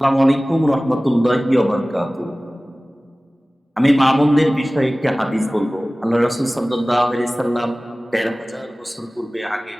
আসসালামু আলাইকুম রহমতুল্লাহি ওবারকাতু আমি মা বোনদের বিষয়ে একটি হাদিস বলব। আল্লাহ রসুল সাল্লাহ সাল্লাম দেড় হাজার বছর পূর্বে আগে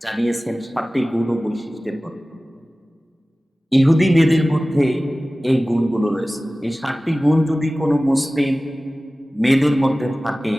জানিয়েছেন সাতটি গুণ ও বৈশিষ্ট্যের পরে। ইহুদি মেয়েদের মধ্যে এই গুণগুলো রয়েছে। এই সাতটি গুণ যদি কোনো মুসলিম মেয়েদের মধ্যে থাকে,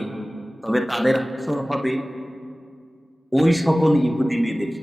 তবে তাদের আসর হবে ওই সকল ইহুদি মেয়েদের।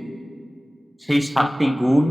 সেই সাতটি গুণ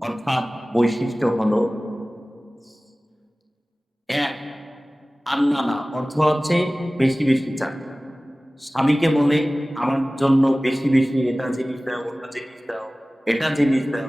অর্থাৎ বৈশিষ্ট্য হলো এক, আন্নানা, অর্থ হচ্ছে বেশি বেশি চান। স্বামীকে বলে, আমার জন্য বেশি বেশি এটা জিনিস দাও ওটা জিনিস দাও, এটা জিনিস দাও।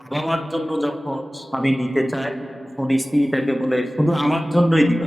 বাবা মার জন্য যখন স্বামী নিতে চায়, তখন স্ত্রী তাকে বলে, শুধু আমার জন্যই দিবা,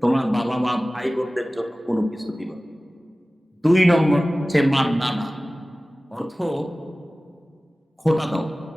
তোমার বাবা মা ভাই বোনদের জন্য কোনো কিছু দিবা দুই নম্বর হচ্ছে মার নানা অর্থ খোটা দাও।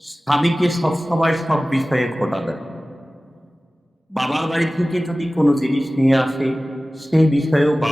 স্বামীকে সবসময় সব বিষয়ে খোটা দেয়। বাবার বাড়ি থেকে যদি কোনো জিনিস নিয়ে আসে সেই বিষয়েও বা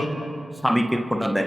স্বামীকে খোটা দেয়।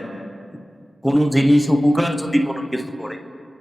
কোনো জিনিস উপকার যদি কোনো কিছু করে,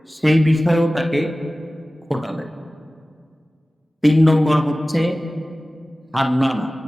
সেই বিষয়েও তাকে খোটা দেয়। তিন নম্বর হচ্ছে হান্নানা।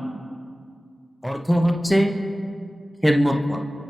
অর্থ হচ্ছে খেদমত করা।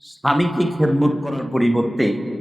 স্বামীকে খেদমত করার পরিবর্তে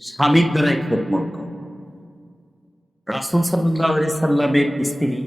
স্বামীর দ্বারাই খেদমত করা। রাসুল সাল্লাহ সাল্লামের স্ত্রী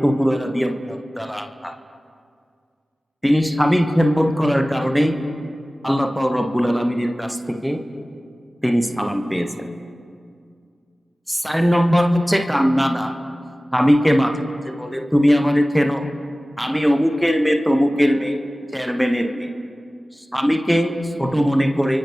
টুকুরা রাদিয়াল্লাহু তাআলা তিনি স্বামীর খেদমত করার কারণে আল্লাহ রব্বুল আলামিনের কাছ থেকে তিনি সালাম পেয়েছেন। চার নম্বর হচ্ছে কান্নাদা। স্বামীকে মাঝে মাঝে বলে, তুমি আমাদের চেনো। আমি অমুকের মেয়ে, তমুকের মেয়ে, চেয়ারম্যানের মেয়ে। স্বামীকে ছোট মনে করে,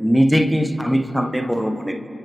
নিজেকে স্বামীর সামনে বড় মনে করে।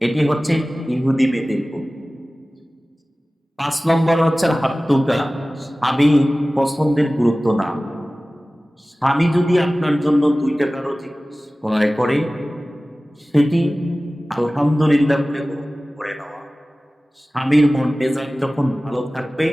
এটি হচ্ছে ইহুদি গুণ পাঁচ নম্বর হচ্ছে হাত্তুকা। স্বামী পছন্দের গুরুত্ব না। স্বামী যদি আপনার জন্য দুই টাকারও জিনিস ক্রয় করে, সেটি আলহামদুলিল্লাহ বলে করে নেওয়া। স্বামীর মন মেজাজ যখন ভালো থাকবে,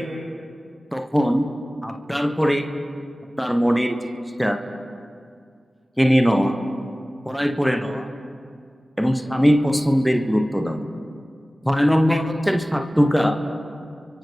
তখন আপনার করে তার মনের জিনিসটা কিনে নেওয়া ক্রয় করে নেওয়া এবং স্বামীর পছন্দের গুরুত্ব দেওয়া ছয় নম্বর হচ্ছেন সাত্তুকা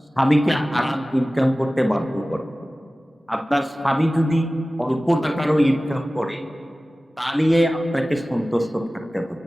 স্বামীকে আরাম ইনকাম করতে বাধ্য করে। আপনার স্বামী যদি অল্প টাকারও ইনকাম করে, তা নিয়ে আপনাকে সন্তুষ্ট থাকতে হবে।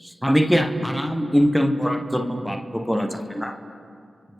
স্বামীকে আরাম ইনকাম করার জন্য বাধ্য করা যাবে না।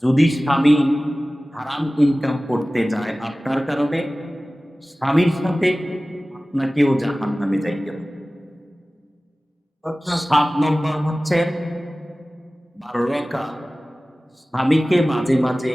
যদি স্বামী হারাম ইনকাম করতে যায় আপনার কারণে, স্বামীর সাথে আপনাকেও জাহান নামে যাইতে হবে সাত নম্বর হচ্ছে বারোরকা স্বামীকে মাঝে মাঝে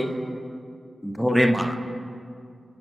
ধরে মারা।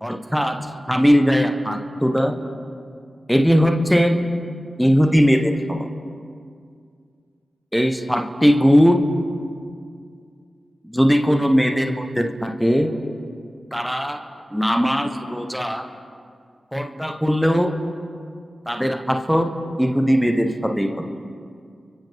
অর্থাৎ স্বামীর গায়ে হাত তোলা, এটি হচ্ছে ইহুদি মেয়েদের স্বভাব। এই সাতটি গুণ যদি কোনো মেয়েদের মধ্যে থাকে, তারা নামাজ, রোজা পর্দা করলেও তাদের হাসর ইহুদি মেয়েদের সাথেই হবে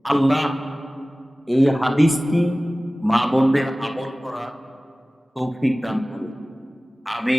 আল্লাহ এই হাদিসটি মা বোনদের আমল করার তৌফিক দান করে আমি